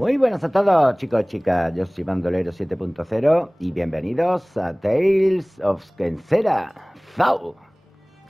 Muy buenas a todos, chicos y chicas. Yo soy Bandolero 7.0 y bienvenidos a Tales of Skensera. ¡Zau!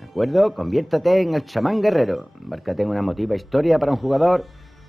¿De acuerdo? Conviértate en el chamán guerrero. Embarcate en una emotiva historia para un jugador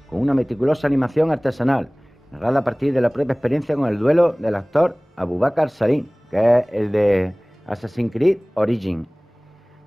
con una meticulosa animación artesanal, narrada a partir de la propia experiencia con el duelo del actor Abubakar Salim, que es el de Assassin's Creed Origin,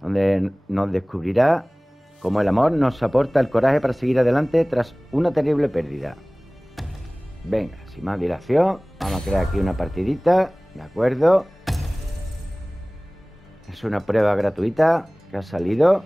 donde nos descubrirá cómo el amor nos aporta el coraje para seguir adelante tras una terrible pérdida. Venga, sin más dilación, vamos a crear aquí una partidita, ¿de acuerdo? Es una prueba gratuita que ha salido.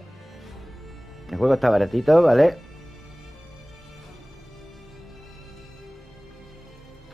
El juego está baratito, ¿vale?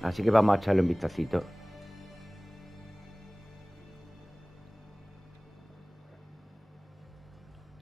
Así que vamos a echarle un vistacito.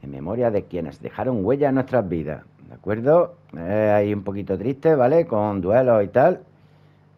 En memoria de quienes dejaron huella en nuestras vidas. ¿De acuerdo? Eh, ahí un poquito triste, ¿vale? Con duelos y tal.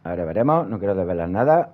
Ahora veremos, no quiero desvelar nada.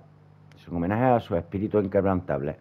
Es un homenaje a su espíritu inquebrantable.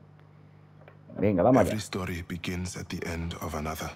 Venga, vamos allá. Every story begins at the end of another.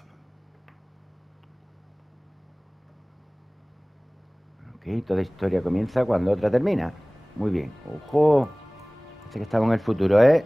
Ok, toda historia comienza cuando otra termina. Muy bien. Ojo. Parece que estamos en el futuro, ¿eh?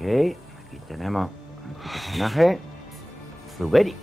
Ok, aquí tenemos nuestro personaje. Zuberi.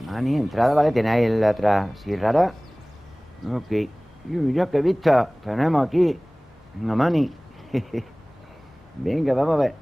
Amani, entrada, ¿vale? Ahí la atrás así rara. Ok. Y mira qué vista tenemos aquí. Amani. Venga, vamos a ver.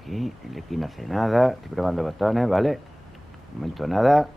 Aquí, el aquí no hace nada. Estoy probando botones, ¿vale? De momento nada.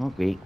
Ok.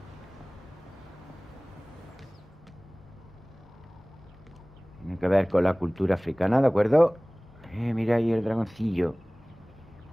Tiene que ver con la cultura africana, ¿de acuerdo? Eh, mira ahí el dragoncillo.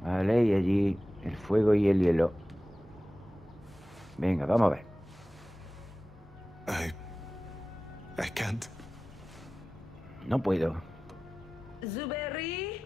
Vale, y allí el fuego y el hielo. Venga, vamos a ver. I. I can't. No puedo. Zuberi?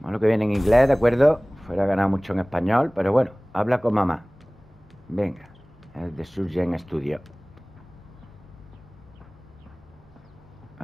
Vamos lo que viene en inglés, ¿de acuerdo? Fuera ganar mucho en español, pero bueno, habla con mamá. Venga, es de Surgeon Studio.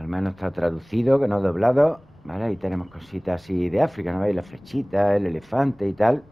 Al menos está traducido, que no doblado. Vale, ahí tenemos cositas así de África, ¿no veis? La flechita, el elefante y tal.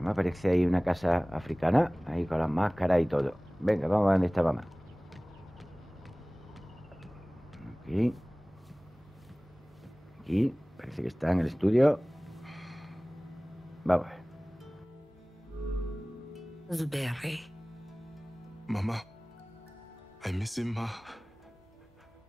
Me aparece ahí una casa africana, ahí con las máscaras y todo. Venga, vamos a ver dónde está mamá. Aquí. Aquí, parece que está en el estudio. Vamos a ver. Zuberi. Mama. I miss him, Ma.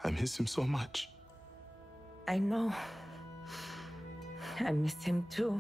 I miss him so much. I know. I miss him too.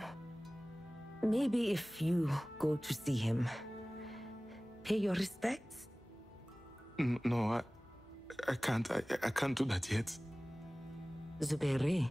Maybe if you go to see him, pay your respects. No, I. I can't. I, I can't do that yet. Zuberi.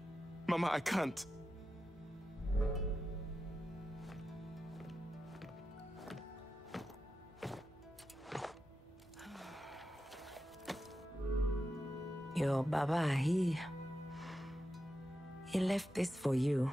Mama, I can't. Your Baba, he. He left this for you.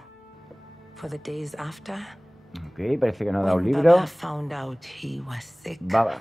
For the days after. Ok, parece que ha dado un libro. Baba found out he was sick. Baba,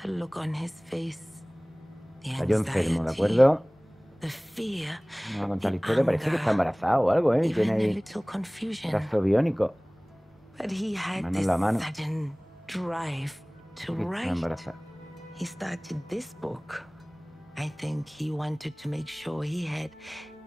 The look on his face. The cayó enfermo, ¿de acuerdo? Contar la the historia. Parece que está embarazado o algo, ¿eh? Tiene ahí brazo biónico. But he had Mano en la mano. Está write. embarazada. He started this book. I think he wanted to make sure he had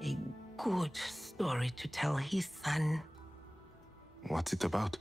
a good story to tell his son. What's it about?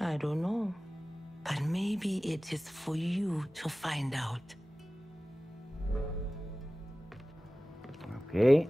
I don't know. But maybe it is for you to find out. Ok.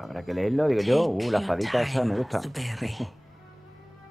Habrá que leerlo, digo yo. Uh, la espadita esa me gusta.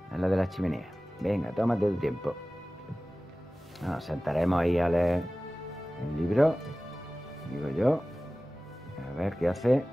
Es la de la chimenea. Venga, tómate tu tiempo. Nos sentaremos ahí a leer el libro. Digo yo. A ver qué hace.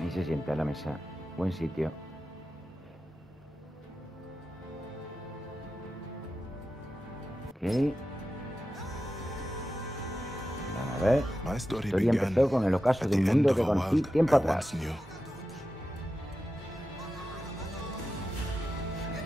Ahí se sienta a la mesa. Buen sitio. Ok. A ver. La historia empezó con el ocaso de un mundo que conocí tiempo atrás.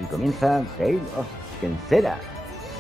Y comienza Tale of Kensera.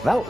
¡Wow!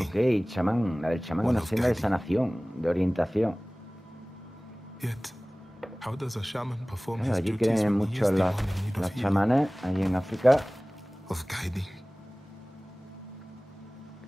Ok, chamán. La del chamán es una senda de sanación, de orientación. Yet, how does a shaman perform Claro, allí creen mucho las, las chamanes, allí en África.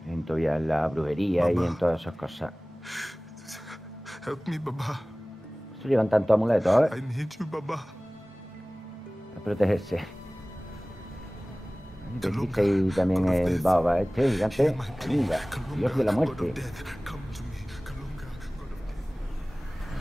Creen todavía en la brujería y en todas esas cosas. Help me, Baba. Eso llevan tantos amuletos, ¿eh? I need you, Baba. A protegerse. Ahí también el baba este gigante. dios de la muerte.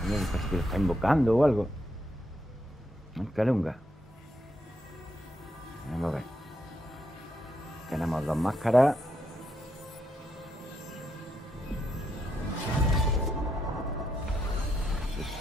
Parece que lo está invocando o algo. El Kalunga. Vamos a ver. Tenemos dos máscaras.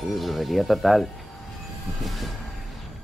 Sí, brujería total.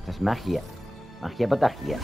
Esto es magia. Magia patagia.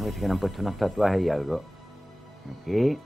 Me dice que no han puesto unos tatuajes y algo. Ok.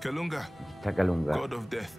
Kalunga, está Kalunga. God of death,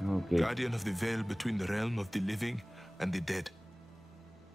Ok. guardian of the veil between the realm of the living and the dead.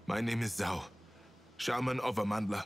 My name is Zhao, shaman of Amandla.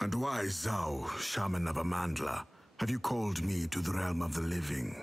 And why, Zhao, shaman of Amandla, have you called me to the realm of the living?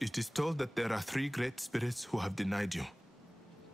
It is told that there are three great spirits who have denied you.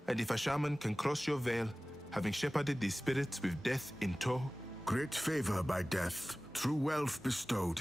And if a shaman can cross your veil, having shepherded these spirits with death in tow, Great favor by death, true wealth bestowed.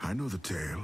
I know the tale.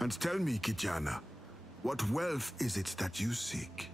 And tell me, Kijana, what wealth is it that you seek?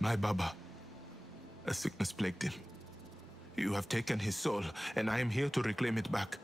my Baba, a sickness plagued him. You have taken his soul, and I am here to reclaim it back.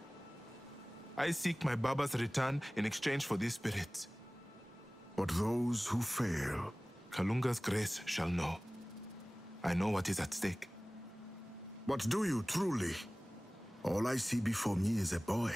I seek my Baba's return in exchange for these spirits. But those who fail, Kalunga's grace shall know. I know what is at stake. But do you truly? All I see before me is a boy.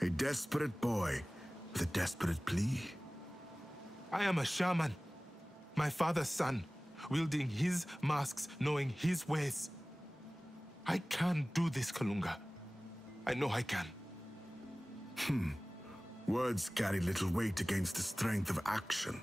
A desperate boy with a desperate plea. I am a shaman, my father's son, wielding his masks, knowing his ways. I can do this, Kalunga. I know I can. Hmm. Words carry little weight against the strength of action.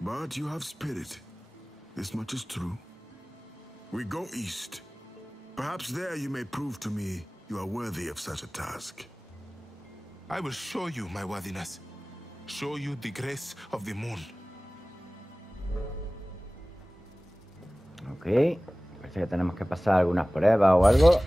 But you have spirit. This much is true. We go east. Perhaps there you may prove to me you are worthy of such a task. I will show you my worthiness. Show you the grace of the moon. Ok. Parece que tenemos que pasar algunas pruebas o algo.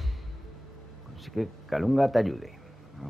Así que Calunga te ayude.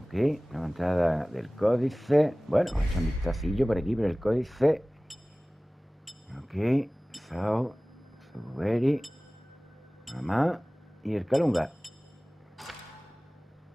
Ok. Nueva entrada del códice. Bueno, he hecho un vistacillo por aquí, pero el códice. Ok. Sao. Suberi. Mamá. Y el Calunga.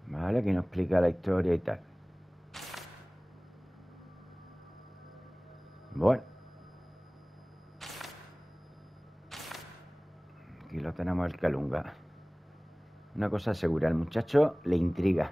Vale, que nos explica la historia y tal. Bueno. Aquí lo tenemos el Calunga. Una cosa segura, el muchacho le intriga.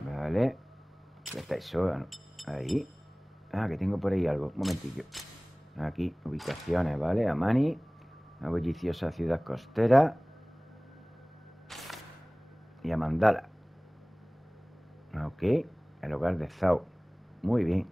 Vale. Está eso. Ahí. Ah, que tengo por ahí algo. Un momentillo. Aquí, ubicaciones, ¿vale? Amani. Una bulliciosa ciudad costera. Y a Mandala. Ok. El hogar de Zhao. Muy bien.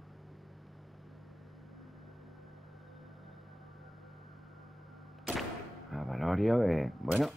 A Valorio, eh, bueno.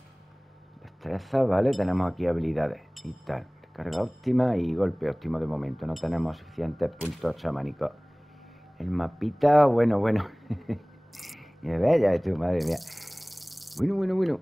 Destreza, vale. Tenemos aquí habilidades y tal. Carga óptima y golpe óptimo de momento. No tenemos suficientes puntos chamánicos. El mapita, bueno, bueno. ya ves, ya ves madre mía. Bueno, bueno, bueno.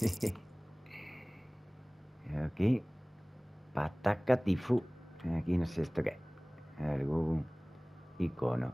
aquí. Pataca tifú. Aquí no sé esto qué. Algún icono.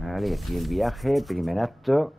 Vale, aquí el viaje, primer acto.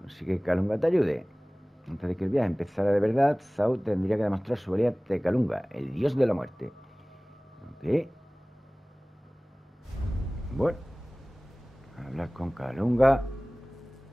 Consigue que Calunga te ayude. Antes de que el viaje empezara de verdad, Zhao tendría que demostrar su valía ante Calunga, el dios de la muerte. Ok. Bueno. Hablar con Calunga.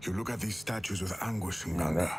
You look at these statues with anguish and anger.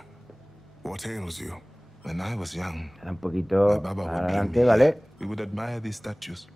What ails you? When I was young, Un poquito adelante, ¿vale? We would admire these statues.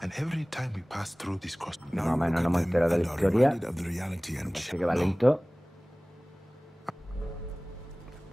And every time we passed through these cross, no me he them enterado de and la historia. que va lento.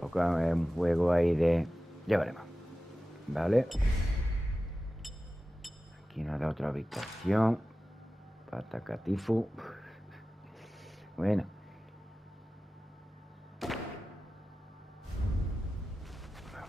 Poco es un juego ahí de... Ya veremos. ¿Vale? Aquí nos da otra habitación. Patacatifu. Bueno.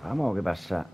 Vamos, ¿qué pasa?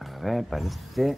A ver, parece...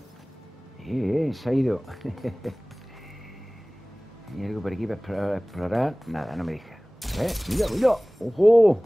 Eh, eh, se ha ido. ¿Hay algo por aquí para explorar? Nada, no me deja. A ver, mira, mira. ¡Ojo!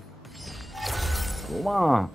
Toma.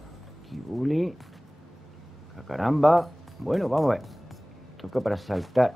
Kibuli. Caramba. Bueno, vamos a ver. Toca para saltar.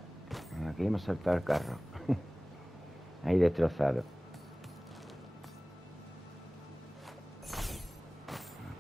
Aquí hemos saltado el carro. Ahí destrozado.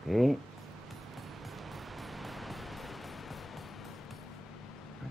Ok.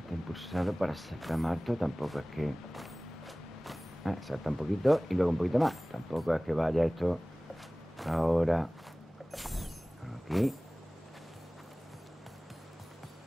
Está impulsado para saltar más alto. Tampoco es que... Ah, salta un poquito y luego un poquito más. Tampoco es que vaya esto ahora aquí.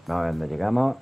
Vamos a ver dónde llegamos.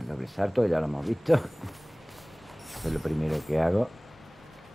El doble salto, ya lo hemos visto. Esto es lo primero que hago.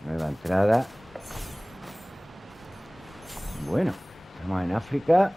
Nueva entrada. Bueno, estamos en África.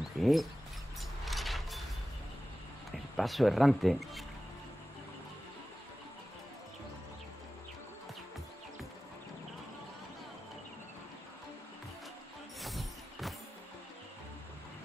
Ok. El paso errante.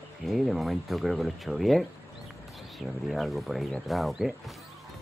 Ok, de momento creo que lo he hecho bien. No sé si habría algo por ahí detrás o qué.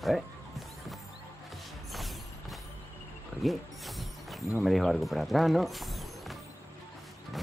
A ver. Por aquí. No me dejo algo por atrás, ¿no?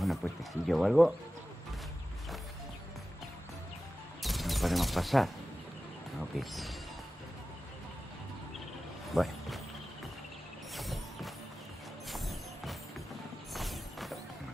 Una puertecilla o algo. No podemos pasar. Ok. Bueno.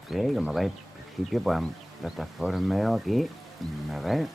Ok, como veis, al principio, pues plataformeo aquí. Mm, A ver.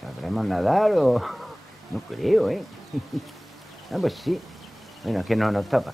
¿Sabremos nadar o.? No creo, ¿eh? ah, pues sí. Bueno, es que no nos tapa.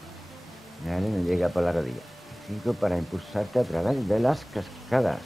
Vale, no llega por la rodilla. 5 para impulsarte a través de las cascadas.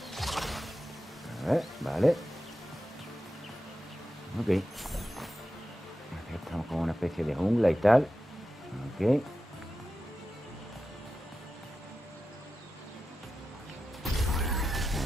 A ver, vale. Ok. Estamos como una especie de jungla y tal. Ok.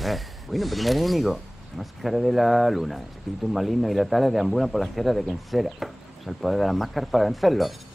A ver. Bueno, primer enemigo. Máscara de la luna. Espíritus malignos y letales deambulan por las tierras de Kensera. Usa el poder de las máscaras para vencerlos.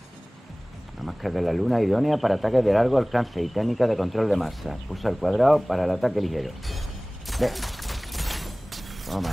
La máscara de la luna idónea para ataques de largo alcance y técnica de control de masa. Pulsa el cuadrado para el ataque ligero. Ve. Toma.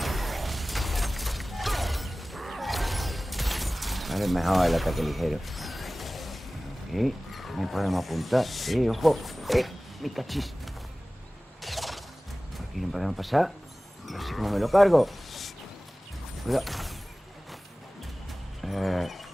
Vale, mejor el ataque ligero. Ok. Me podemos apuntar. Sí, ojo. Eh, mi cachis. Aquí no podemos pasar. No sé cómo me lo cargo. Cuidado. Eh.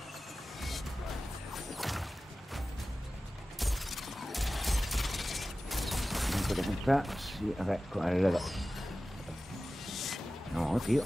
No puedo apuntar. Sí, a ver, con el dedo. No, tío.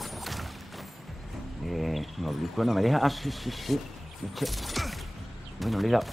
Eh, un oblicuo no me deja. Ah, sí, sí, sí. Eche. Bueno, le he dado.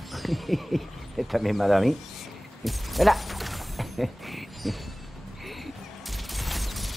Esta misma me ha dado a mí. ¡Venga!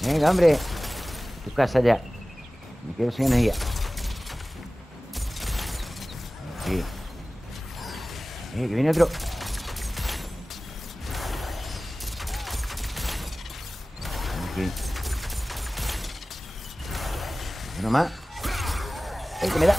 Venga, hombre. Tu casa ya. Me quedo sin energía. Sí. Eh, que viene otro. Aquí. Uno más. ¡Ay, que me da!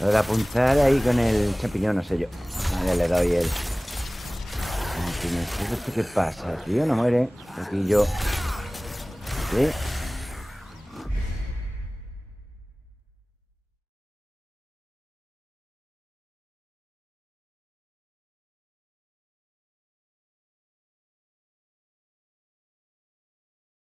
Lo de apuntar ahí con el champiñón, no sé yo. Vale, le doy el... En fin, ¿esto qué pasa, tío? No muere. Aquí yo... ¿Sí?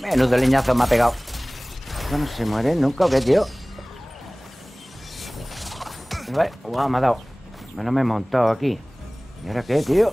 Menudo leñazo me ha pegado. No se muere nunca, ¿o qué, tío? Vale, guau, me ha dado. No me he montado aquí. ¿Y ahora qué, tío?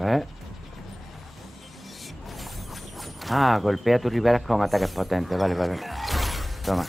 A ver. Ah, golpea a tus rivales con ataques potentes. Vale, vale. Toma.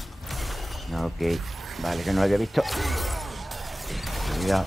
Ok. Vale, que no lo había visto. Cuidado.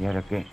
¿Y ahora qué?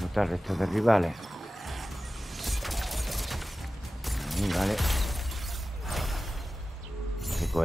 Notar restos de rivales. Vale.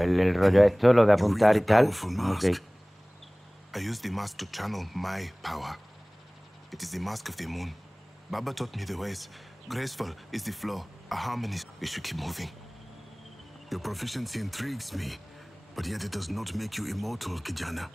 El rollo a esto, lo de apuntar y tal. Ok. I use the mask to channel my power. It is the mask of the moon. Baba taught me the ways. Graceful is the flow. A harmony. We should keep moving. Your proficiency intrigues me, but yet it does not make you immortal, Kijana.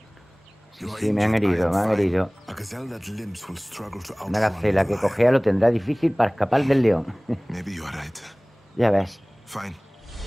You are Sí, me han herido, me han herido. A gazelle that limps will struggle to Una gacela que you. cojea lo tendrá difícil para escapar del león. Maybe you are right. Ya ves, Fine.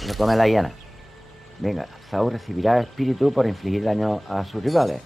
lo come la hiena. Venga, Zau recibirá espíritu por infligir daño a sus rivales.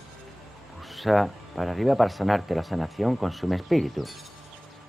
Usa para arriba para sanarte. La sanación consume espíritu.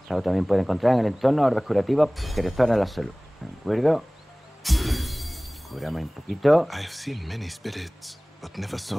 Zau también puede encontrar en el entorno orbes curativas que restauran la salud. ¿De acuerdo? Curamos un poquito.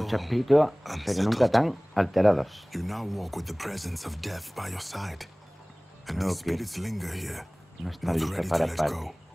Muchos espíritus, pero nunca tan alterados. These Okay. No está to para let par.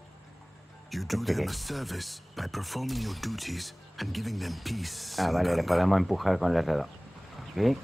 You do them a service by performing your duties and giving them peace. Ah, vale, le podemos empujar con el R2. Ok.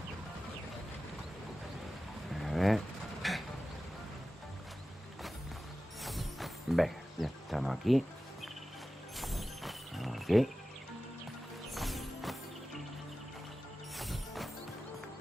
A ver. Venga, ya estamos aquí. Ok.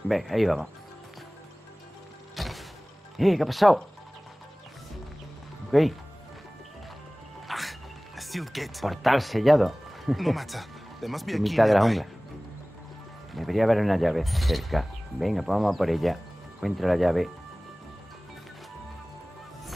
Venga, ahí vamos. ¡Eh! ¿Qué ha pasado? Ok. Portal sellado. En mitad de la jungla. Debería haber una llave cerca. Venga, pues vamos a por ella. Encuentra la llave.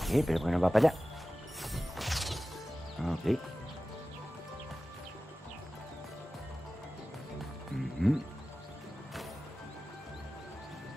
Sí, pero bueno, va para allá. Ok.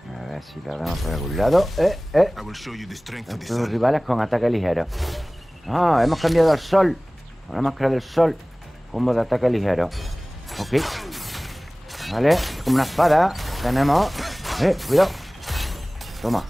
A ver si la damos por algún lado. Eh, eh. Sun. rivales con ataque ligero. Ah, hemos cambiado al sol. Con la máscara del sol. Combo de ataque ligero. Ok. Vale, como una espada. Tenemos. Eh, cuidado. Toma.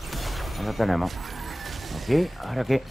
Ahora tenemos. Ok, ahora que.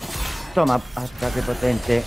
Toma, ataque potente.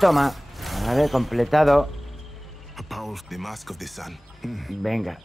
Toma. Vale, completado. A powerful. The mask of the sun. Venga,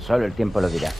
solo el tiempo lo dirá.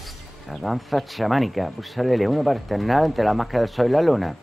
La danza chamánica. Pulsa el L1 para externar entre la máscara del sol y la luna.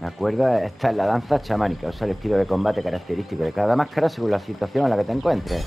¿De acuerdo? Esta es la danza chamánica. Usa el estilo de combate característico de cada máscara según la situación en la que te encuentres.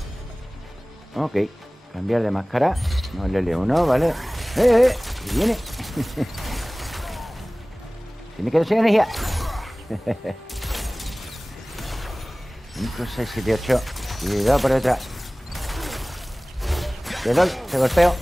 Ok. Cambiar de máscara. No el L1, ¿vale? ¡Eh, eh! ¡Que viene! ¡Que me quedo sin energía! 5, 6, 7, 8. Cuidado por detrás. Te doy, te golpeo.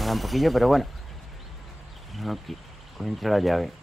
Me da un poquillo, pero bueno. Aquí. Encuentra la llave.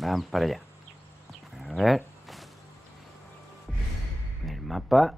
Vamos para allá. A ver. El mapa.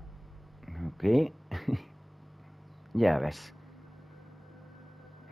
Ok. ya ves.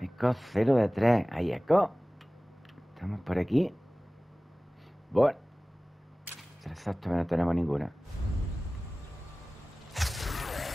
Eco 0 de 3. Ahí, Eco. Estamos por aquí. Bueno. Exacto, no tenemos ninguna.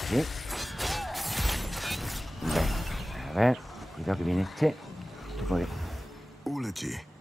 Sí. A ver. Cuidado que viene este. Esto Eulogy.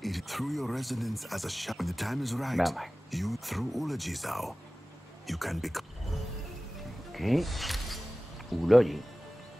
It, through your resonance as a shadow, when the time is right, Vamos. you, through Eulogy, Zao, you can become. Ok. Uloyi.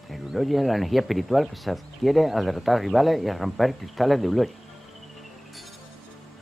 El Uloyi es la energía espiritual que se adquiere al derrotar rivales y al romper cristales de Uloyi.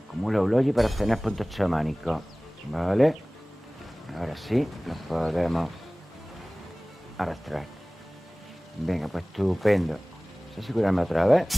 Acumula Uloyi para obtener puntos chamánicos. Vale. Ahora sí, nos podemos arrastrar. Venga, pues estupendo. No sé si curarme otra vez.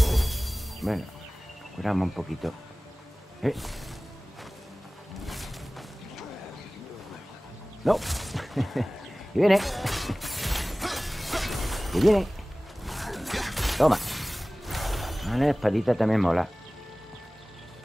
Bueno, curamos un poquito. Eh. No. y viene. Y viene. Toma. Vale, espadita también mola.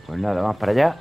Pues nada, vamos para allá.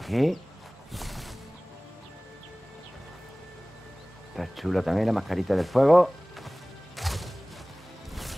Ok. Está chulo también la mascarita del fuego.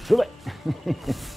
sube.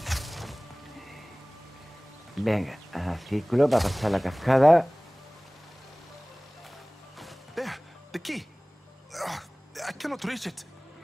Venga, a círculo para pasar la cascada. Ah.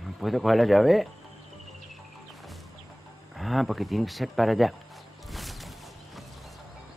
No puedo coger la llave. Ah, porque tiene que ser para allá.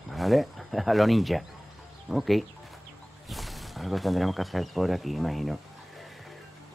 Vale, a lo ninja. Ok. Algo tendremos que hacer por aquí, imagino.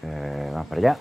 Eh, vamos para allá.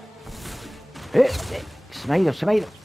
¡Eh! eh, Se me ha ido, se me ha ido.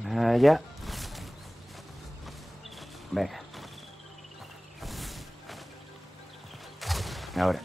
Allá. Venga. Ahora.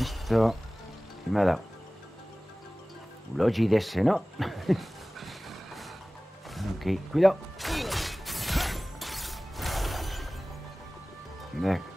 Esto. ¿Qué me ha dado? Un logi de ese, ¿no? ok, cuidado. Venga.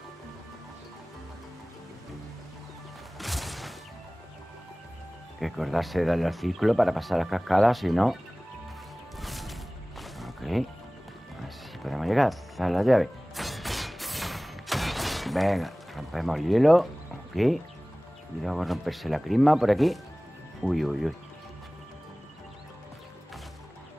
Que acordarse de darle al círculo para pasar las cascadas, si no... Ok. A ver si podemos llegar a la llave. Venga, rompemos el hielo. Ok. Cuidado con romperse la crisma por aquí. Uy, uy, uy.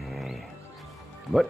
Eh, bueno.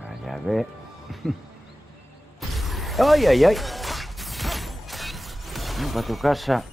La llave. ¡Ay, ay, ay! Para tu casa.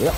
Cuidado.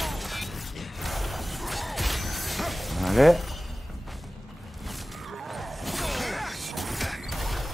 Vale.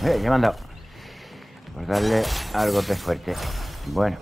Eh, ya me han dado. Por darle algo de fuerte. Bueno.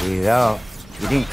Cuidado, chiquitín.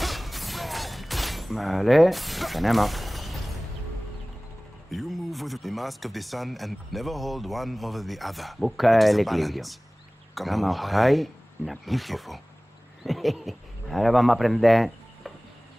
Vale. Tenemos. You move with The mask of the sun and never hold one over the other. Busca el equilibrio. Come Kama Ahora vamos a aprender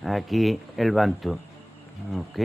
aquí el Bantu. Ok.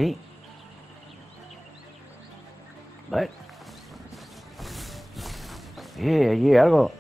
Vale. Eh, allí algo.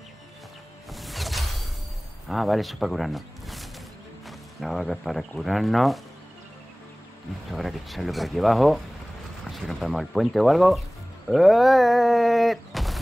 Ah, vale, eso es para curarnos. Barba es para curarnos. Esto habrá que echarlo por aquí abajo. A ver si rompemos el puente o algo. ¡Eh!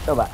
Toma.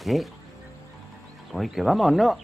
Aquí. Hoy que vamos, ¿no?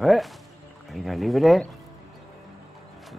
A ver. Caída libre.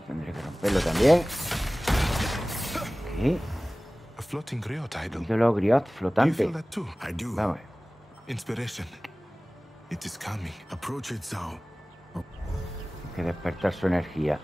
Tendré que romperlo también. Aquí. Ídolo griot flotante. Vamos. Inspiration. It is coming. Approach it, Zhao. Hay que despertar su energía.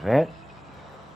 A ver.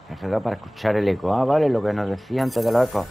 He dado para escuchar el eco. Ah, vale, lo que nos decía antes de los ecos.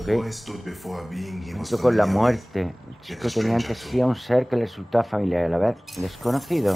Ok. stood before a being he Junto con la muerte. El chico tenía ante sí a un ser que le resultaba familiar a la vez desconocido.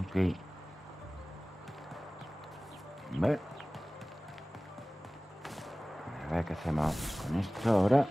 Ok. A ver. A ver qué hacemos con esto ahora.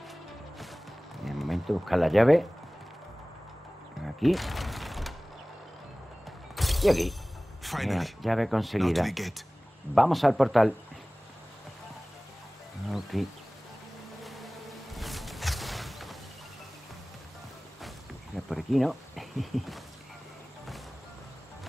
En el momento buscar la llave. Aquí. Y aquí. Mira, llave conseguida. Vamos al portal. Ok. Mira, Por aquí, ¿no?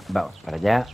vamos para allá.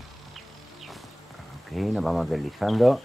Ok, nos vamos deslizando.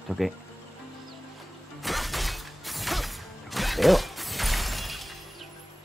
¿Esto qué? Veo.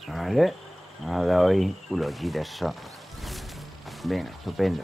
Vale. Nada hoy. Ulogi de eso. Venga, estupendo.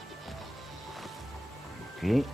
Aquí.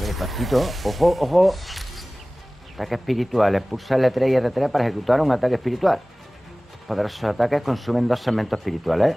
Despacito. Ojo, ojo. Ataque espiritual. Expulsa L3 y R3 para ejecutar un ataque espiritual. Poderosos ataques consumen dos segmentos espirituales.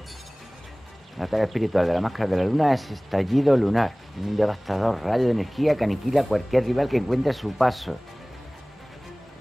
El ataque espiritual de la máscara de la luna es estallido lunar. Un devastador rayo de energía que aniquila cualquier rival que encuentre su paso.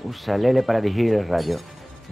Usa el L para dirigir el rayo.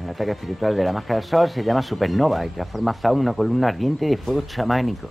El ataque espiritual de la máscara del sol se llama supernova y transforma a una columna ardiente de fuego chamánico.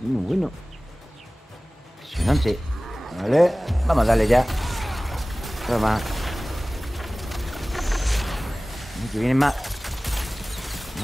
Muy bueno. Impresionante. Vale, vamos a darle ya. Toma. Que vienen más.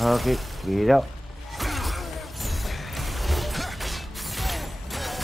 Ok, cuidado.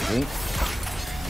Aquí.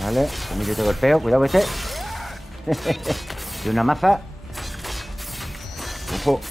Vale, también yo te golpeo. Cuidado con este. De una maza. Ojo.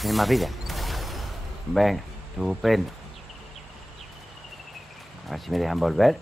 Tiene más vida. Venga, Estupendo. A ver si me dejan volver.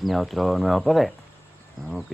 Ha enseñado otro nuevo poder. Ok.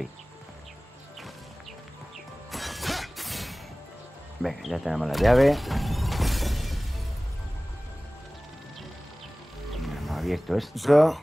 Venga, ya tenemos la llave. Hemos abierto esto.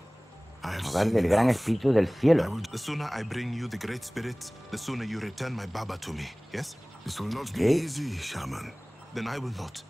Hogar del gran espíritu del cielo. will- The sooner I bring you the Great Spirit, the sooner you return my Baba to me, yes? This will not Okay. be easy, Shaman. Then I will not.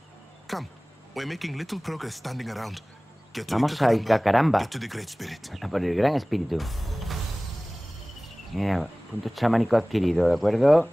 Come, we're making little progress standing around. Vamos a Spirit. A por el gran espíritu. Mira, punto chamánico adquirido, ¿de acuerdo?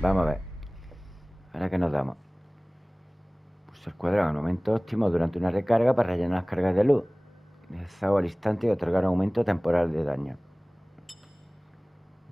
Vamos a ver. Ahora que nos damos. Pulsa el cuadrado en momento óptimo durante una recarga para rellenar las cargas de luz. Deshago al instante y otorgar aumento temporal de daño.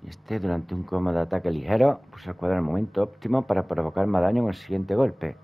Y este durante un cómodo ataque ligero. Pulsa el cuadrado en momento óptimo para provocar más daño con el siguiente golpe.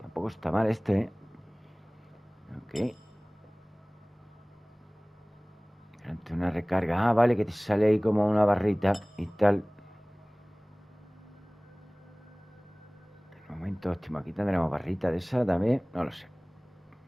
Tampoco está mal este, ¿eh? Ok. Durante una recarga. Ah, vale, que te sale ahí como una barrita y tal. Momento óptimo. Aquí tendremos barrita de esa también. No lo sé.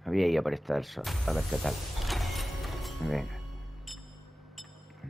Había ido por esta del sol. A ver qué tal. Venga.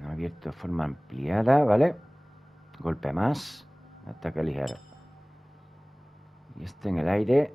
No abierto forma ampliada, ¿vale? Golpe más. Ataque ligero. Y este en el aire.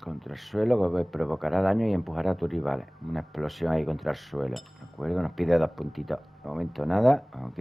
Contra el suelo que provocará daño y empujará a tus rivales. Una explosión ahí contra el suelo. ¿De acuerdo? Nos pide dos puntitos. De momento nada. Ok.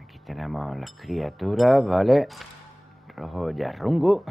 Aquí tenemos las criaturas, ¿vale? Rojo Yarrungu.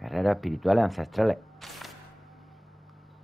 Guerreras espirituales ancestrales.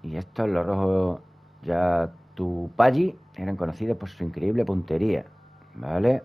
Y estos, los rojos Yatupayi, eran conocidos por su increíble puntería, ¿vale?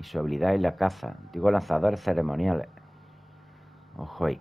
Y su habilidad en la caza. Antiguos lanzadores ceremoniales. Ojo ahí.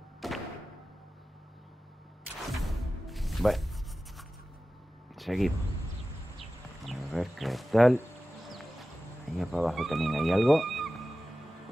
Bueno. Seguimos. A ver qué tal. Ahí para abajo también hay algo.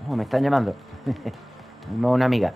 Oh, me están llamando. Tenemos una amiga.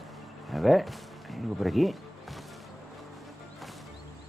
A ver, ¿hay algo por aquí?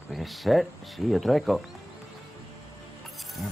Puede ser. Sí, otro eco.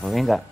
Pues venga,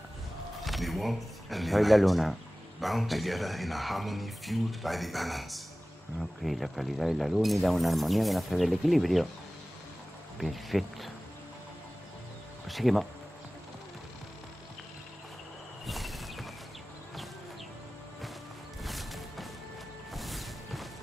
soy la luna. Bound together in a harmony fueled by the balance. Ok, la calidad y la luna y da una armonía que nace del equilibrio. Perfecto. Pues seguimos.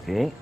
Ok.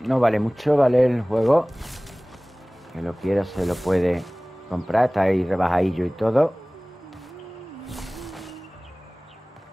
No vale mucho, vale el juego. Que lo quiera se lo puede comprar, está ahí rebajadillo y todo.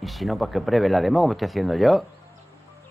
Y si no, pues que pruebe la demo, como estoy haciendo yo.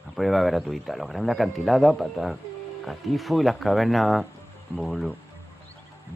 La prueba gratuita. Los grandes acantilados, patas catifu y las cavernas Bulu.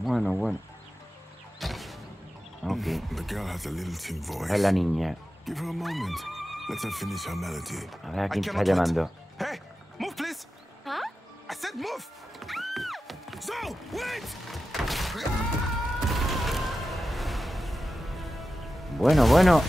Bueno, bueno. Ok, The girl has a lilting voice. es la niña. Give her a moment. Let her finish her melody. A ver a quién está llamando. Hey, move, please. Huh? I said move. Bueno, bueno.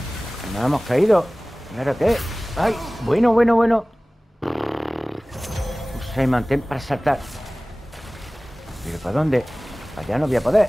Nos hemos caído. ¿Y ahora qué? ¡Ay! Bueno, bueno, bueno. Usa y mantén para saltar. ¿Pero para dónde? Para allá no voy a poder.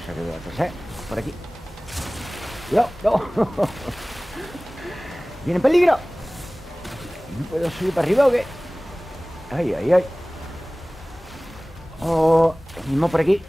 O sea que voy a hacer. Por aquí. ¡Cuidado! ¡No! ¡Viene en peligro! ¿No puedo subir para arriba o qué? ¡Ay, ay, ay! ¡Oh! Mismo por aquí.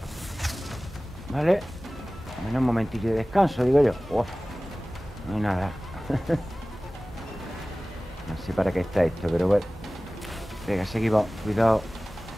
Vale. Menos un momentillo de descanso, digo yo. Uf, no hay nada. no sé para qué está esto, pero bueno. Venga, seguimos. Cuidado.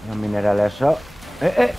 Los minerales esos. ¡Eh, eh!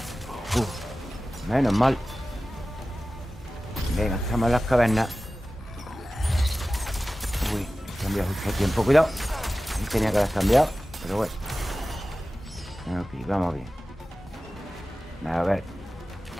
Menos mal. Venga, estamos en las cavernas. Uy, he cambiado justo tiempo. Cuidado. Tenía que haber cambiado, pero bueno. Ok, vamos bien. A ver.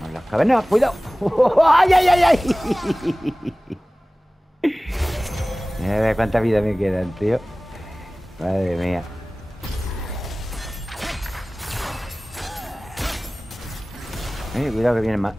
Con las cavernas, cuidado. ¡Ay, ay, ay, ay! Mira ver cuánta vida me quedan, tío. Madre mía. Eh, cuidado que vienen más.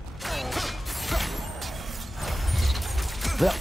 Cuidado.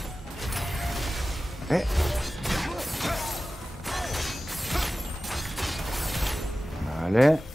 Eh. Vale.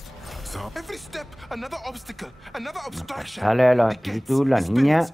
Sale a los espíritus, la niña.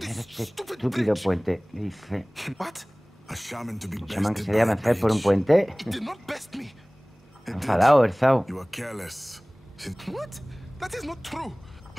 este estúpido puente. Dice, What? A shaman to be un chamán que se deja by a vencer por un puente. It did not best me. It did. Enfadado, el Zao. You are careless. Since What? That is not true.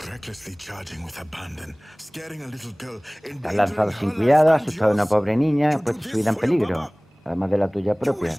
recklessly charging with abandon, scaring a little girl, Te has lanzado sin cuidado, asustado a una pobre niña, You has puesto su vida en peligro. Además de la tuya You propia.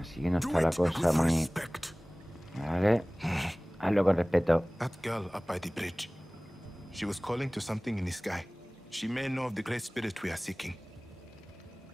Así que no está la cosa muy... Vale. Hazlo con respeto. That girl up by the bridge. She was calling to something in the sky. She may know of the great spirit we are seeking.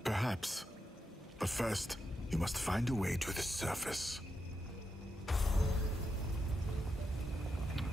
Perhaps. But first, you must find a way to the surface.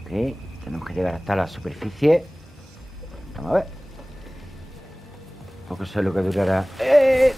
Ok. Tenemos que llegar hasta la superficie. Vamos a ver. Poco sé lo que durará. ¡Eh!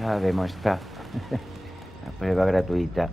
La demo está. la prueba gratuita.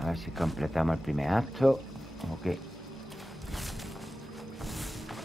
A ver si completamos el primer acto. Ok.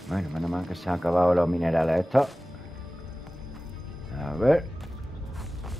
Bueno, menos mal que se han acabado los minerales estos. A ver.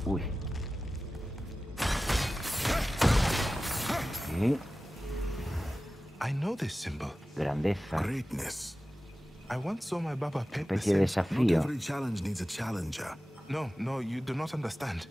Uy. I know this symbol. Grandeza. Greatness. I once saw my Baba Especie de desafío. every challenge needs a challenger. No, no, you do not understand.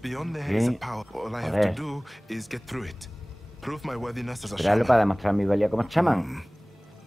Beyond there is a power. All I have to do is get through it. Esperarlo para demostrar mi valía como chamán.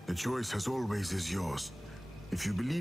Crees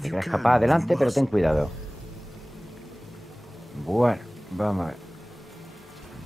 can, capaz adelante, pero ten cuidado. Bueno, vamos a ver.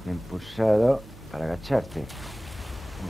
Impulsado para agacharte.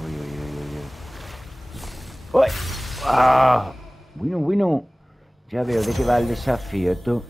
Uy, uy, uy, uy, uy. ¡Uy! ¡Ah! Bueno, bueno. Ya veo de qué va el desafío, tú.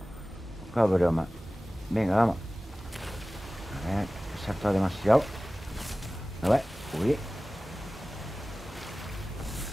Poca broma. Venga, vamos. A ver, he saltado demasiado. A ver, uy.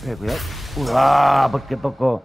Eh, cuidado. Uy, ¡Ah! ¿Por qué poco?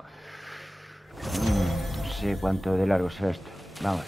Mm, no sé cuánto de largo será esto. Vamos.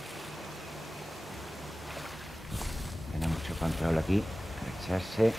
Tiene mucho control aquí. Agacharse.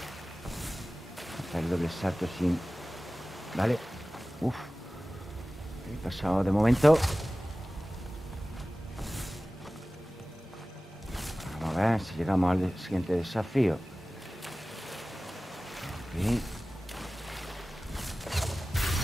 Hacer el doble salto sin. Vale. Uf. He pasado de momento. Vamos a ver si llegamos al siguiente desafío.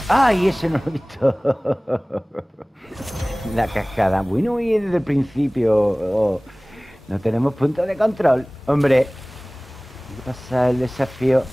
¡Ay! Ese no lo he visto. La cascada. Bueno, y desde el principio. oh, no tenemos punto de control. Hombre. Hay que pasar el desafío.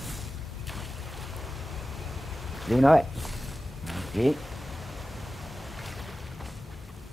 De una vez. Aquí.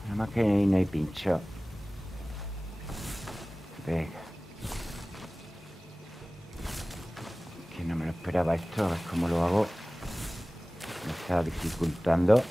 Nada más que no hay pincho. Venga. Que no me lo esperaba esto. A ver cómo lo hago. Me está dificultando.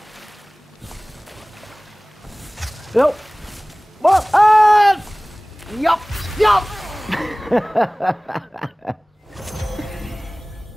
¡No! ¡Oh! ¡Ah! ¡Yo! ¡Yo!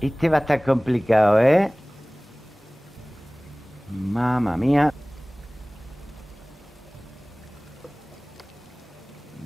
Este va a estar complicado, ¿eh? Mamma mía.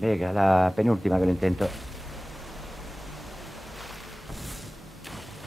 Venga, la penúltima que lo intento.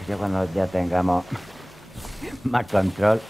Ya cuando ya tengamos más control.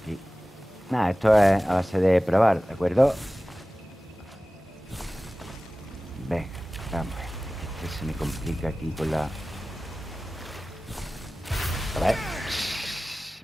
Aquí. Nada, esto es a base de probar, ¿de acuerdo? Venga, vamos. Este se me complica aquí con la... A ver.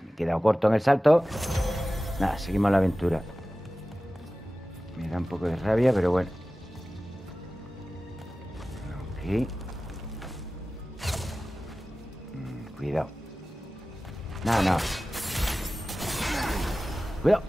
Me he quedado corto en el salto. Nada, seguimos la aventura. Me da un poco de rabia, pero bueno. Ok. Cuidado. No, no. Cuidado.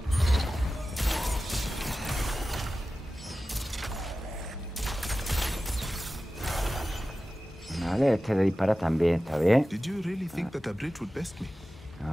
Vale, este de disparar también está bien. Did you really think that a bridge would best me?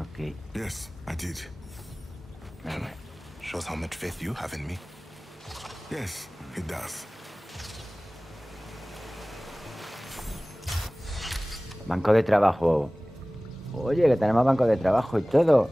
Ok. Yes, I did. Shows how much faith you have in me. Yes, it does. Banco de trabajo. Oye, que tenemos banco de trabajo y todo.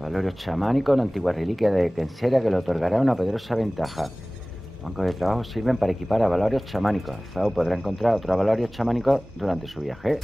Valorio chamánico, una antigua reliquia de Kensera que le otorgará una poderosa ventaja. Bancos de trabajo sirven para equipar a valorios chamánicos. Zao podrá encontrar otros valorios chamánicos durante su viaje.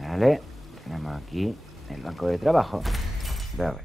Vale. Tenemos aquí el banco de trabajo. A ver.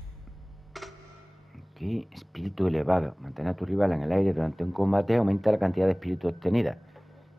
Aquí, espíritu elevado. Mantener a tu rival en el aire durante un combate aumenta la cantidad de espíritu obtenida.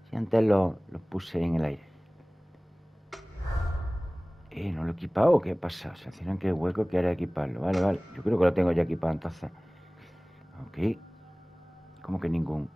Si Si antes los lo puse en el aire. Eh, ¿no lo he equipado o qué pasa? Se hacían que hueco que era equiparlo. Vale, vale. Yo creo que lo tengo ya equipado entonces. Ok. ¿Cómo que ningún?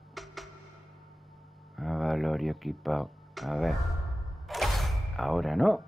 Ah, Valorio equipado. A ver. Ahora no.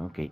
Ok.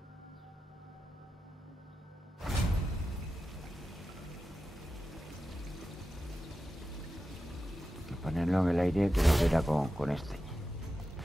A ponerlo en el aire, que era con, con este.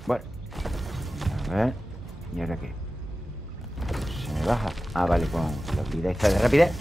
Bueno. A ver. ¿Y ahora qué? Se me baja. Ah, vale, con la habilidad esta de rapidez.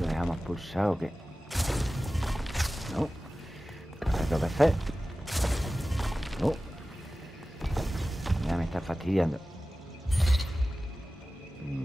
¿Lo dejamos pulsado o qué? No. Dos veces. No. Ya me está fastidiando. Mm.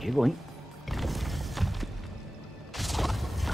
¿Qué voy?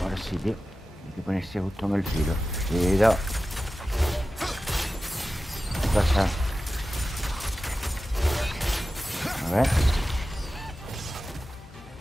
Ahora sí, tío. Hay que ponerse justo en el filo. Cuidado. ¿Qué pasa? A ver.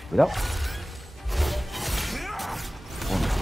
Cuidado.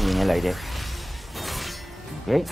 Y en el aire. Ok.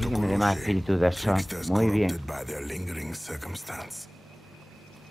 Y me dé más espíritu de eso. Muy bien. corrupted by their lingering circumstance.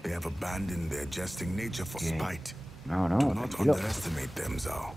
They have abandoned their jesting nature for Okay. spite. No, no, Do not tranquilo. underestimate them, Zhao.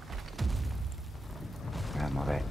Vamos a ver.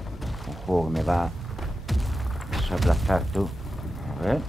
Un juego que me va a aplastar tú. A ver.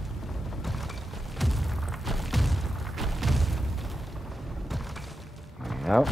Cuidado.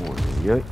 Uy, uy, uy.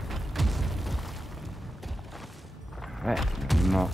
A ver, lo mismo.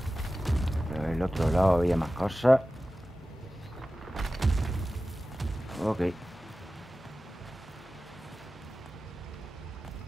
Pero el otro lado había más cosas. Ok.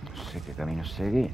No sé qué camino seguir.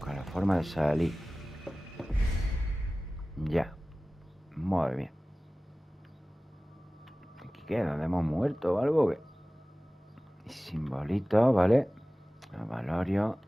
Con la forma de salir. Ya. Muy bien. ¿Aquí qué? ¿Dónde hemos muerto o algo? Y Simbolito, ¿vale? Valorio.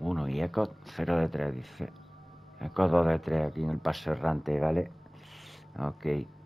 1 y Eco 0 de 3, dice. Eco 2 de 3 aquí en el paso errante, ¿vale? Ok.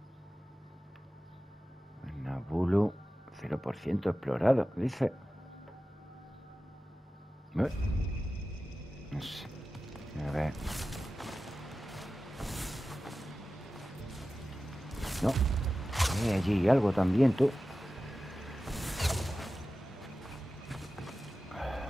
Nabulu 0% explorado, dice. ¿Eh? No sé. A ver. No. Eh, allí hay algo también, tú.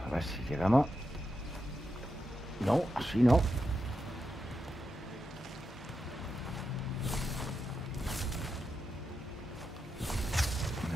A ver si llegamos. No, así no.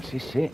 Sí. Sí.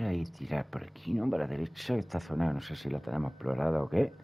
A ir tirar por aquí, ¿no? Para la derecha, esta zona no sé si la tenemos explorada o qué.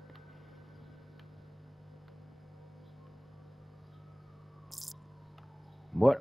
Bueno.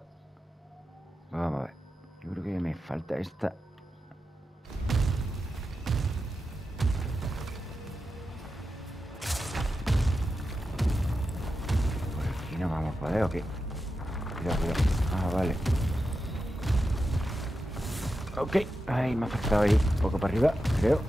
Vamos a ver. Yo creo que me falta esta. Ha afectado ahí un poco para arriba, creo.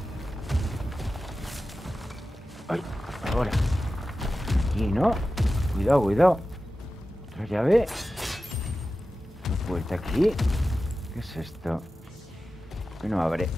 Ay, ahora. Aquí, ¿no? Cuidado, cuidado. Otra llave. Una puerta aquí. ¿Qué es esto? Que no abre.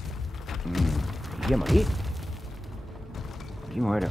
Mm, voy a morir. Aquí muero.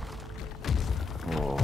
Oh.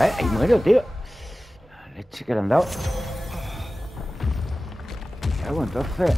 Ahí muero, tío. Leche que le han dado. ¿Qué hago entonces?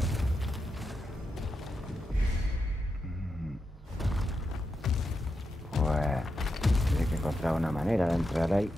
Pues hay que encontrar una manera de entrar ahí.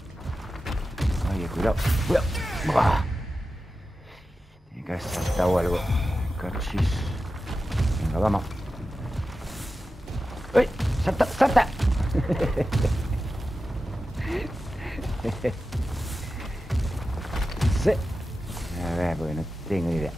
Oye, cuidado. Cuidado. Buah. Tiene que haber saltado algo. Cachis. Venga, vamos. ¡Uy! ¡Salta! ¡Salta! sí. A ver, porque no tengo idea.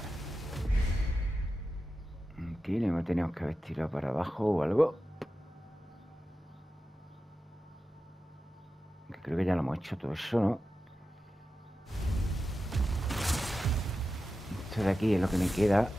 Aquí no tenemos que haber tirado para abajo o algo. Creo que ya lo hemos hecho todo eso, ¿no? Esto de aquí es lo que me queda.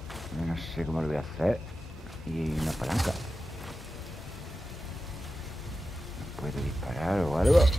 No sé cómo lo voy a hacer. Y una palanca. ¿No puedo disparar o algo? Aquí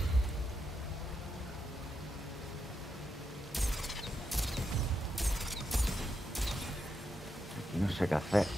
no sé qué hacer.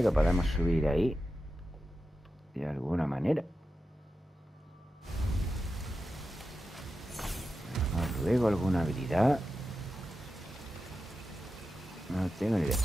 Que podemos subir ahí de alguna manera. Vamos luego alguna habilidad. No tengo ni idea.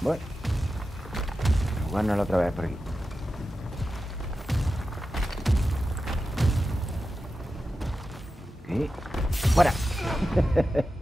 Bueno. Jugarnos otra vez por aquí. Ok. ¡Fuera!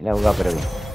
Le ha jugado pero bien.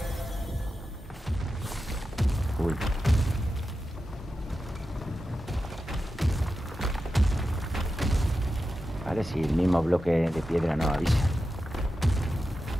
Vale, si el mismo bloque de piedra no avisa.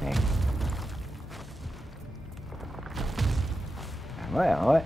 Venga. Vamos a.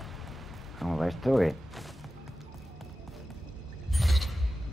Vamos a ver esto que...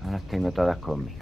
No las tengo todas conmigo.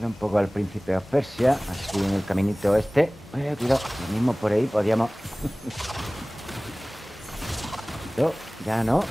Un poco al príncipe de Persia, así en el caminito este. Eh, cuidado, lo mismo por ahí podíamos. no, ya no.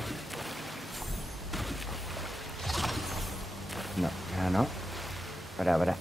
No, ya no. Para, para.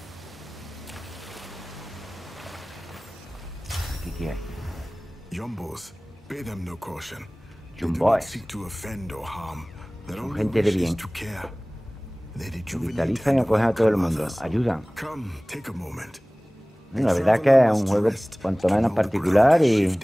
Aquí qué hay. Yombos, pay them no caution. Yombos. not seek to offend or harm. Their Son only gente de bien. is to care. Vitalizan y acogen a todo el mundo. Ayudan. Bueno, la verdad que es un juego cuanto menos particular y,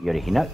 y original.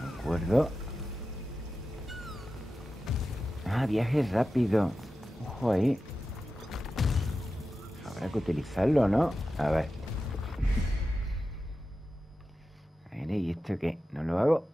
De acuerdo. Ah, viaje rápido. Ojo ahí. Habrá que utilizarlo, ¿no? A ver. A ver, ¿y esto qué? ¿No lo hago?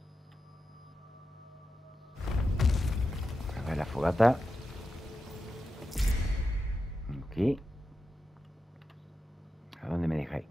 A ver, la fogata. ¿A dónde me dejáis?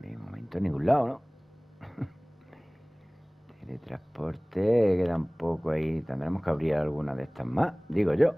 De momento en ningún lado, ¿no? Teletransporte, queda un poco ahí. Tendremos que abrir alguna de estas más, digo yo.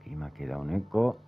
Aquí me ha quedado un eco.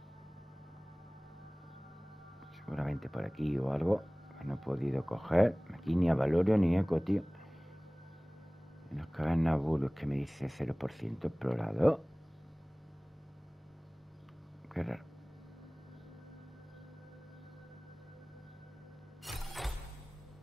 Seguramente por aquí o algo. No he podido coger. Aquí ni a Valorio ni eco, tío. En los cavernas Bulus que me dice 0% explorado. Qué raro.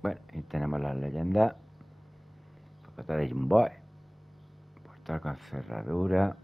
Bueno, ahí tenemos las leyendas. Fogata de Jumboy. Portal con cerradura.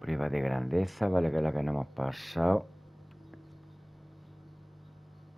Prueba de grandeza, vale que es la que no hemos pasado.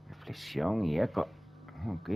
Reflexión y eco. Ok.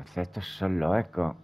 Entonces estos son los ecos.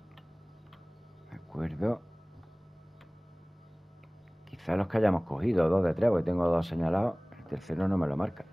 De acuerdo. Quizá los que hayamos cogido, dos de tres, porque tengo dos señalados. El tercero no me lo marca.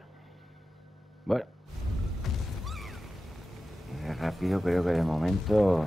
Bueno. De rápido creo que de momento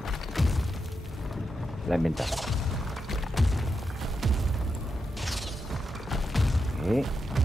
la he inventado.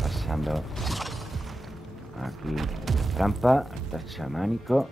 Pasando aquí trampa, altar chamánico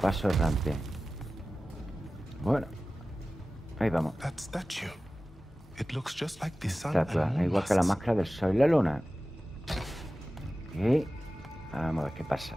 paso errante. Bueno, ahí vamos. Estatua, igual que la máscara del sol y la luna. Ok, vamos a ver qué pasa.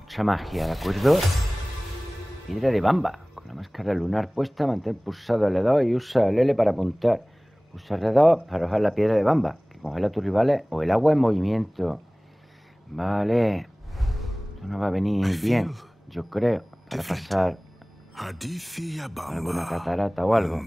Mucha magia, ¿de acuerdo? Piedra de bamba. La máscara lunar puesta, mantén pulsado L2 y usa el L para apuntar. Usa R2 para arrojar la piedra de bamba, que congela a tus rivales o el agua en movimiento. Vale. Esto no va a venir bien, yo creo, para pasar alguna catarata o algo.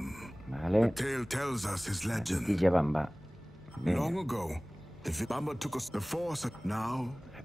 The Vale. Pilla bamba. Venga,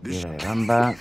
this piedra de bamba.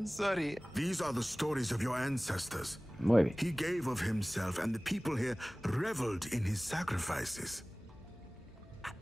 What is funny? sorry. These are the stories of your ancestors. Muy bien. He gave of himself, and the people here reveled in his sacrifices.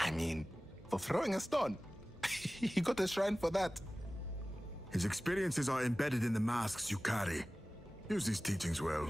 I mean, for throwing a stone. he got a shrine for that. His experiences are embedded in the masks you carry. Use these teachings well.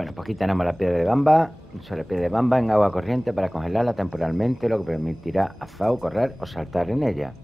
Bueno, pues aquí tenemos la piedra de bamba. La piedra de bamba en agua corriente para congelarla temporalmente, lo que permitirá a Zao correr o saltar en ella.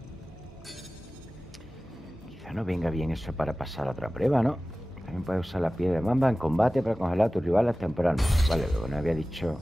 Quizá no venga bien eso para pasar a otra prueba, ¿no? También puedes usar la piedra de bamba en combate para congelar a tus rivales temporalmente. Vale, lo no había dicho.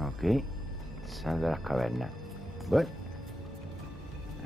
Ok. Sal de las cavernas. Bueno.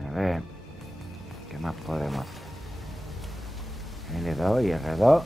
A ver. ¿Qué más podemos hacer? L2 y R2.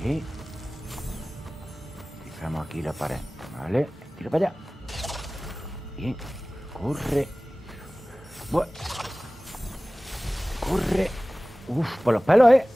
Ok. Fijamos aquí la pared. Vale. Tira para allá. Bien. Corre. Bueno. Corre. Uf, por los pelos, ¿eh?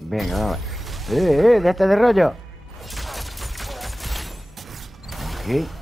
Venga, vamos. ¡Eh, eh! ¡Déjate de rollo! Ok.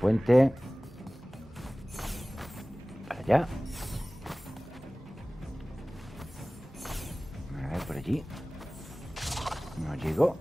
Puente. Para allá. A ver por allí. No llegó.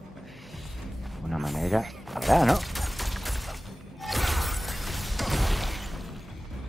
Una manera. Habrá, ¿no?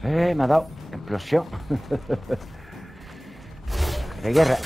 Eh, me ha dado explosión. de guerra.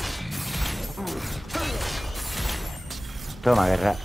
Toma, guerra.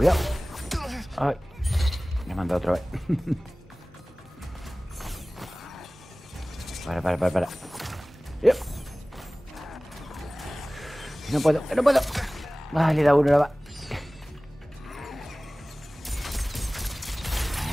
Cuidado. Ay. Me ha mandado otra vez. para, para, para, para. No puedo, no puedo. Vale, da uno, la va.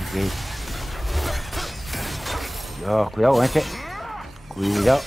Ok. Dios, cuidado con este. Cuidado.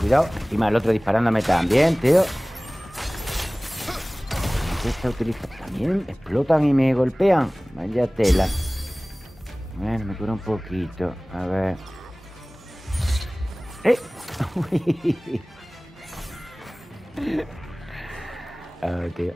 Cuidado. Encima el otro disparándome también, tío. ¿Qué está utilizando? También explotan y me golpean. Vaya tela. Bueno, me cura un poquito. A ver. ¡Eh! Ay, tío.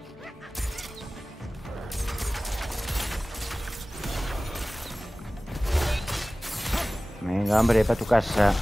Venga, hombre, para tu casa.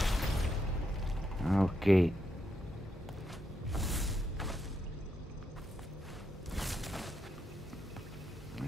Ok.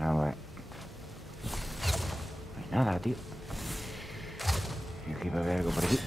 A ver. No hay nada, tío. Y aquí va a haber algo por aquí.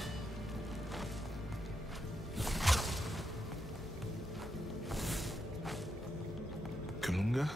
Kalunga?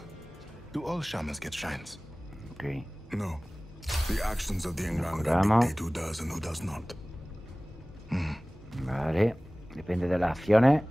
Do all shamans get shrines? Ok. No. The actions of the dictate who does and who does not. Vale. Depende de las acciones.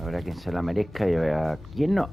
Habrá quien se la merezca y a quién no.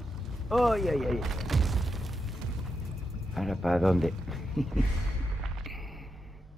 ¡Ay, ay, ay! Ahora, ¿para dónde?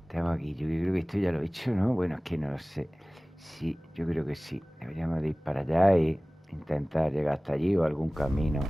Estamos aquí. Yo creo que esto ya lo he hecho, ¿no? Bueno, es que no lo sé. Sí, yo creo que sí. Deberíamos de ir para allá y intentar llegar hasta allí o algún camino.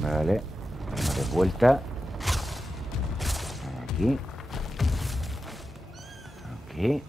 Vale. Vamos de vuelta. Aquí. Ok.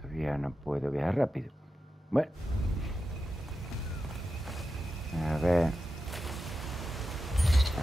Todavía no puedo viajar rápido. Bueno. A ver.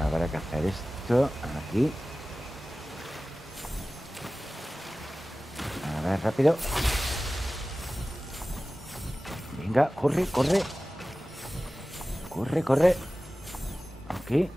Habrá que hacer esto aquí. A ver, rápido. Venga, corre, corre. Corre, corre. Aquí.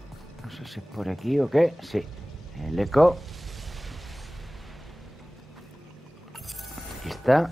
No sé si es por aquí o qué. Sí. El eco. Aquí está.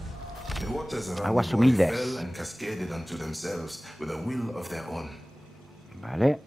Aguas humildes. fell and cascaded unto themselves with a will of their own. Vale.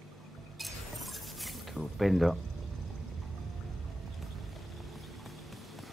Estupendo.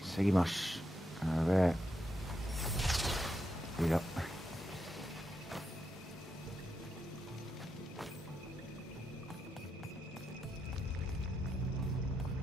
Seguimos. A ver. Cuidado.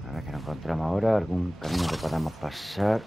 A ver qué nos encontramos ahora. Algún camino que podamos pasar.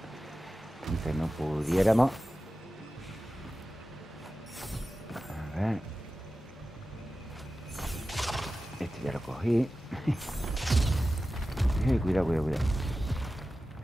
Aunque no pudiéramos. Ver. Este ya lo cogí. Eh, cuidado, cuidado, cuidado.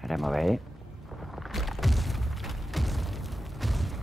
Ahora vamos a ver. ¿eh?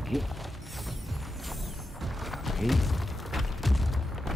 Aquí. Aquí.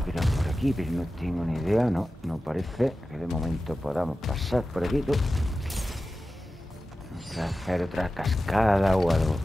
Mira, por aquí, pero no tengo ni idea, no, no parece que de momento podamos pasar por aquí, tú. Vamos a hacer otra cascada o algo.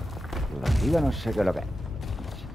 Por arriba no sé qué es lo que es.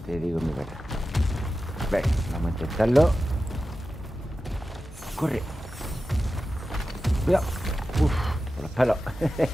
Te digo mi verdad. Ven, vamos a intentarlo. Corre. Cuidado. Uf, por los pelos. eh,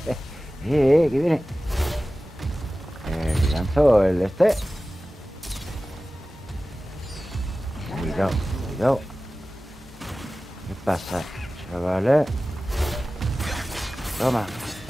eh, que viene. El lanzó el este. Cuidado, cuidado. ¿Qué pasa, chavales? Toma,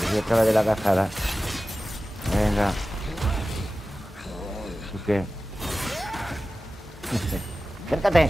voy otra de la cascada. Venga. ¿Tú qué? Acércate.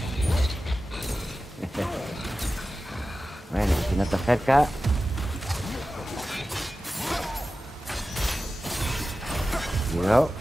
Bueno, si no te acercas. Cuidado.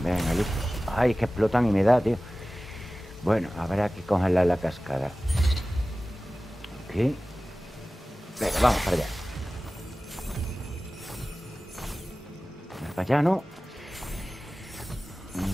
Venga, listo. Ay, es que explotan y me da, tío. Bueno, habrá que congelar la cascada. Ok. Venga, vamos para allá. Para allá, ¿no?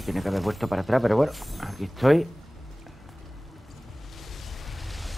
Tiene que haber vuelto para atrás, pero bueno, aquí estoy.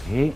Aquí.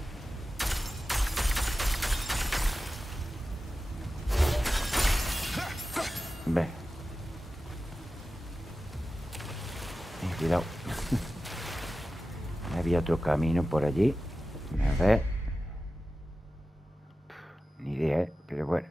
Ve. Eh, cuidado. Había otro camino por allí. A ver. Ni idea, ¿eh? Pero bueno.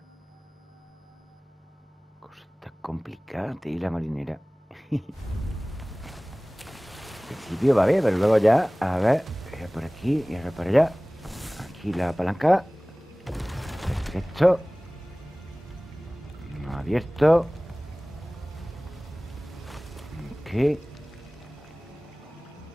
Cosa complicada, y la marinera. Al principio va bien, pero luego ya, a ver, eh, por aquí y ahora por allá. Aquí la palanca. Perfecto. No abierto. Ok.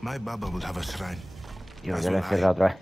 My Baba will have a shrine. Yo ya lo he cerrado otra vez.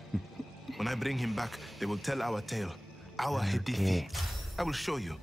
When I bring him back, they will tell our tale, our Hedithi. Okay. I will show you.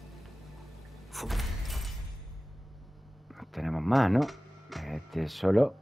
Tenemos más, ¿no? Este solo.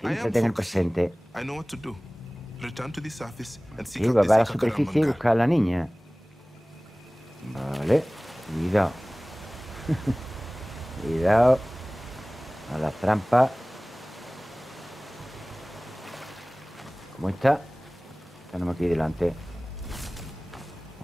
Céntrate en el presente. Sí, va the a la superficie y buscar a la niña. Vale. Cuidado. Cuidado. A las trampas. ¿Cómo está? Tenemos aquí delante.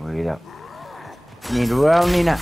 Cuidado. Ni lugar ni nada.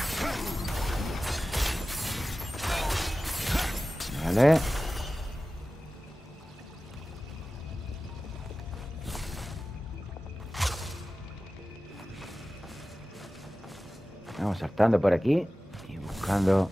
Vamos saltando por aquí y buscando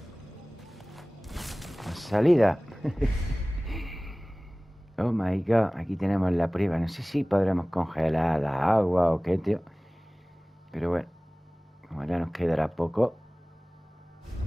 la salida. oh my god, aquí tenemos la prueba. No sé si podremos congelar la agua o qué, tío. Pero bueno, ya nos quedará poco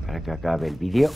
para que acabe el vídeo.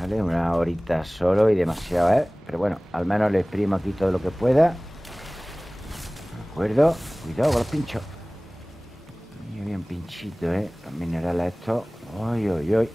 Vale, una horita solo y demasiado, ¿eh? Pero bueno, al menos le exprimo aquí todo lo que pueda. ¿De acuerdo? Cuidado con los pinchos. Bien pinchito, ¿eh? Los minerales estos. Uy, uy, uy.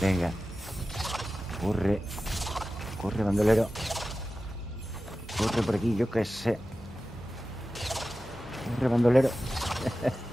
Venga. Corre. Corre, bandolero. Corre por aquí, yo qué sé. Corre, bandolero.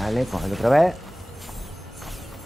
Vale, cógelo otra vez.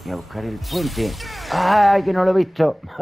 Y a buscar el puente. ¡Ay, que no lo he visto!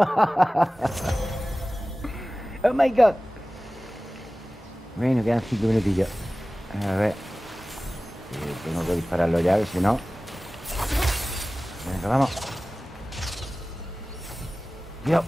¡Oh, my God! Bueno, quedan cinco minutillos. A ver. Eh, tengo que dispararlo ya, que si no. Venga, vamos. Tío.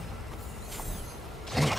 Venga.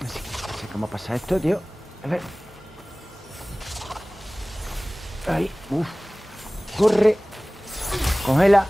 No sé, no sé cómo pasa esto, tío. A ver. Ahí. Uf. Corre. Congela.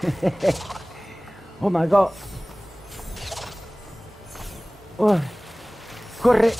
oh my god. corre.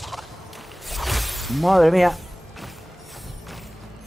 Madre mía.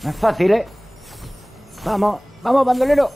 No es fácil, ¿eh? Vamos, vamos, bandolero.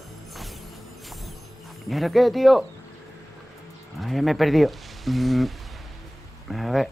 ¿Y ahora qué, tío? Ay, me he perdido. Mm, a ver.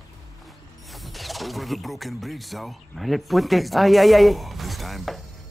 Vale, el puente. Ay, ay, ay.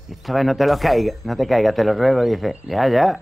Esta vez no te lo caiga, no te caiga, te lo ruego. Dice, ya, ya.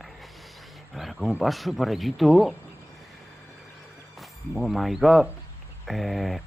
Ahora, ¿cómo paso por allí tú? Oh my god. Eh,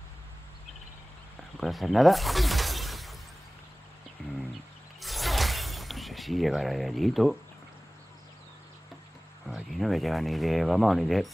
no puedo hacer nada. Mm, no sé si llegará de allí tú. Allí no me llega ni de. Vamos, ni de.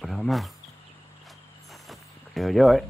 Broma. Creo yo, ¿eh?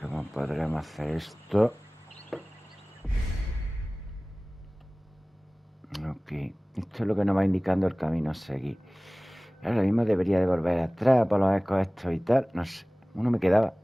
Cómo podremos hacer esto. Ok. Esto es lo que nos va indicando el camino a seguir. Ahora mismo debería de volver atrás por los ecos estos y tal. No sé. Uno me quedaba.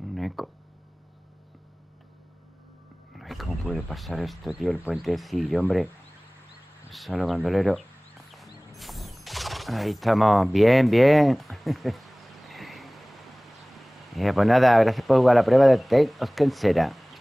Un eco. ¿Cómo puede pasar esto, tío? El puentecillo, hombre. Solo bandolero. Ahí estamos. Bien, bien. eh, pues nada, gracias por jugar la prueba de Tale of. Si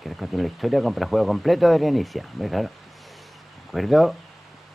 quieres continuar la historia, compra el juego completo de inicia. Hombre, claro. ¿De acuerdo?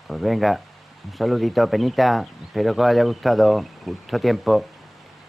Pues venga. Un saludito, penita. Espero que os haya gustado. Justo tiempo.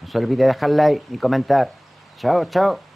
No se olvide dejar like y comentar. Chao, chao.